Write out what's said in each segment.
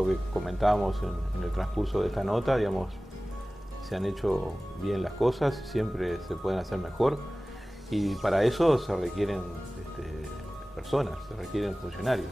lo que comentábamos en, el transcurso de esta nota, digamos, se han hecho bien las cosas, siempre se pueden hacer mejor y para eso se requieren este, personas, se requieren funcionarios.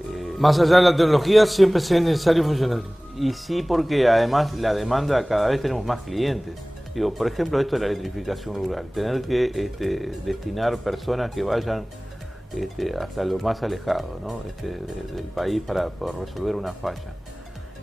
Eh, Más allá de la tecnología, siempre es necesario funcionarios. Y sí, porque además la demanda, cada vez tenemos más clientes. Digo, por ejemplo, esto de la electrificación rural, tener que este, destinar personas que vayan este, hasta lo más alejado este, del país para resolver una falla.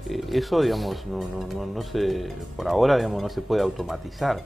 Eh, eso, digamos, no, se, por ahora, digamos, no se puede automatizar.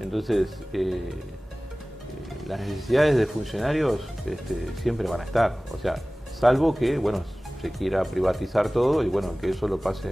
Entonces, eh, eh, las necesidades de funcionarios siempre van a estar. O sea, salvo que, bueno, se quiera privatizar todo y, bueno, que eso lo pase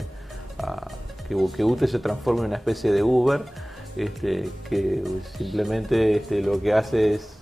a que UTE se transforme en una especie de Uber, que simplemente lo que hace es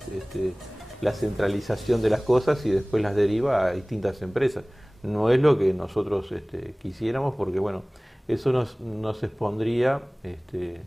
la centralización de las cosas y después las deriva a distintas empresas. No es lo que nosotros este, quisiéramos porque, bueno, eso nos, nos expondría este,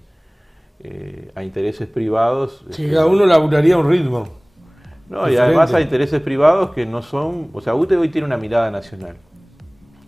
eh, a intereses privados. Si cada uno laburaría un ritmo. No, y además a intereses privados que no son, o sea, usted hoy tiene una mirada nacional.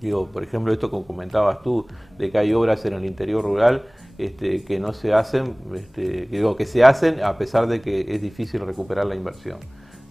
Digo, por ejemplo, esto como comentabas tú, de que hay obras en el interior rural este, que no se hacen, este, digo, que se hacen a pesar de que es difícil recuperar la inversión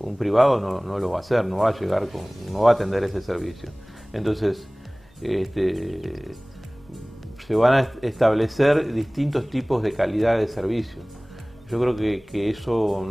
un privado no, lo va a hacer, no va a llegar con, no va a atender ese servicio. Entonces, este, se van a establecer distintos tipos de calidad de servicio. Yo creo que, eso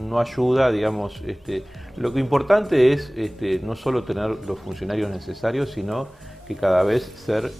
no, ayuda, digamos, este, lo que importante es este, no solo tener los funcionarios necesarios, sino que cada vez ser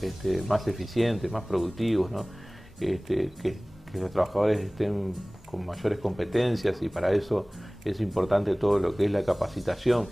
más eficientes, más productivos, que los trabajadores estén con mayores competencias y para eso es importante todo lo que es la capacitación.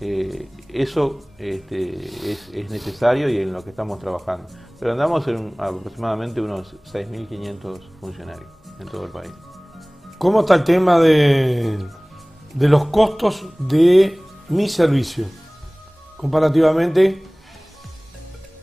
Eh, eso este, es, necesario y en lo que estamos trabajando. Pero andamos en aproximadamente unos 6.500 funcionarios en todo el país. ¿Cómo está el tema de, los costos de mi servicio? Comparativamente,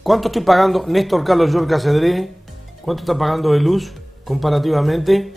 ¿cuánto estoy pagando Néstor Carlos Yorca Cedré? ¿Cuánto está pagando de luz comparativamente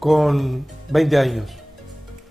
con 20 años?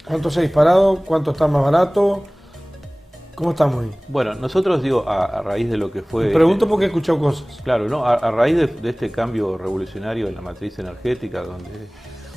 ¿Cuánto se ha disparado? ¿Cuánto está más barato? ¿Cómo estamos ahí? Bueno, nosotros digo, a, raíz de lo que fue... Me pregunto porque he escuchado cosas. Claro, ¿no? a, raíz de, este cambio revolucionario en la matriz energética, donde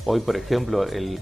hoy, por ejemplo, el,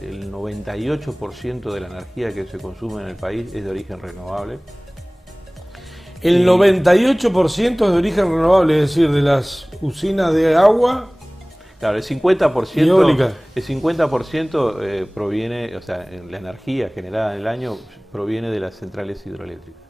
el 98% de la energía que se consume en el país es de origen renovable. El 98% es de origen renovable, es decir, de las usinas de agua Claro, el 50%, el 50% eh, proviene, o sea, la energía generada en el año proviene de las centrales hidroeléctricas.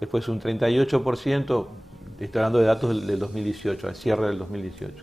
Después un 38%, estoy hablando de datos del, 2018, al cierre del 2018,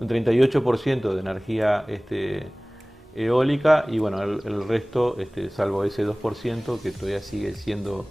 un 38% de energía este, eólica y bueno, el, resto, este, salvo ese 2% que todavía sigue siendo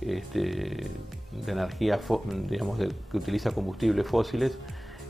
este, de energía, digamos, que utiliza combustibles fósiles,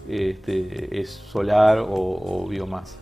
este, es solar o, biomasa.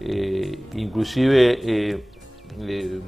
Eh, inclusive eh,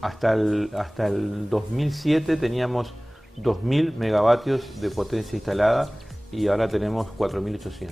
hasta, el, hasta el 2007 teníamos 2.000 megavatios de potencia instalada y ahora tenemos 4.800.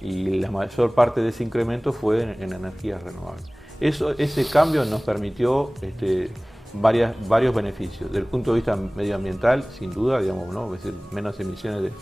Y la mayor parte de ese incremento fue en, energías renovables. Eso, ese cambio nos permitió este, varias, varios beneficios. Desde el punto de vista medioambiental, sin duda, digamos, ¿no? menos emisiones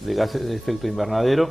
de, gases de efecto invernadero.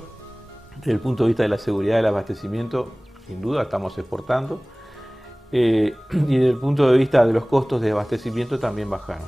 Desde el punto de vista de la seguridad del abastecimiento, sin duda, estamos exportando. Eh, y desde el punto de vista de los costos de abastecimiento también bajaron.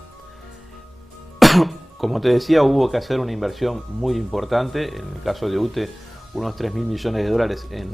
Como te decía, hubo que hacer una inversión muy importante, en el caso de UTE, unos 3 mil millones de dólares en,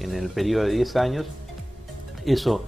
en el periodo de 10 años. Eso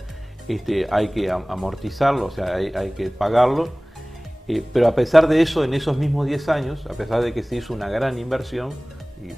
este, hay que amortizarlo, o sea, hay, que pagarlo. Eh, pero a pesar de eso, en esos mismos 10 años, a pesar de que se hizo una gran inversión y,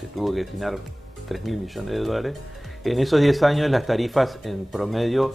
se tuvo que destinar 3 mil millones de dólares, en esos 10 años las tarifas en promedio,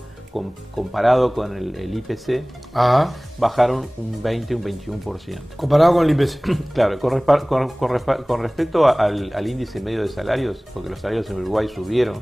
comparado con el, IPC, ah. bajaron un 20, un 21%. Comparado con el IPC. Claro, con, respecto al, al índice medio de salarios, porque los salarios en Uruguay subieron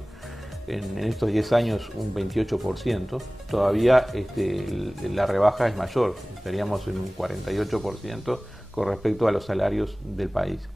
en, estos 10 años un 28%, todavía este, la rebaja es mayor, estaríamos en un 48% con respecto a los salarios del país.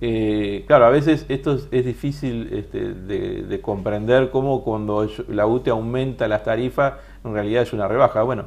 Eh, claro, a veces esto es, difícil este, de, comprender cómo cuando la UTE aumenta las tarifas, en realidad es una rebaja. Bueno,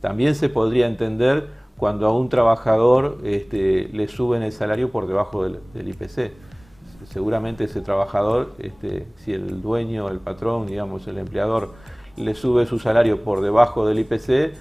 También se podría entender cuando a un trabajador este, le suben el salario por debajo del, IPC. Seguramente ese trabajador, este, si el dueño, el patrón, digamos, el empleador, le sube su salario por debajo del IPC,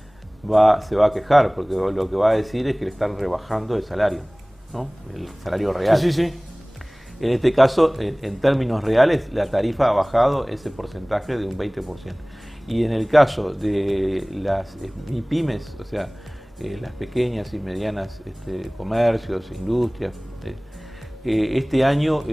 va, se va a quejar, porque lo que va a decir es que le están rebajando el salario, ¿no? el salario real. Sí, sí, sí. En este caso, en, términos reales, la tarifa ha bajado ese porcentaje de un 20%. Y en el caso de las eh, MIPIMES, o sea, eh, las pequeñas y medianas este, comercios, industrias, eh, este año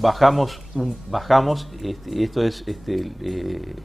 bajamos, un, bajamos este, esto es este,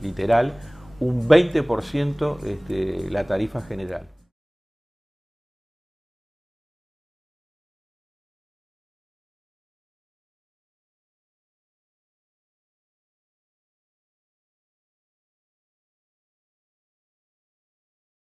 literal, un 20% este, la tarifa general.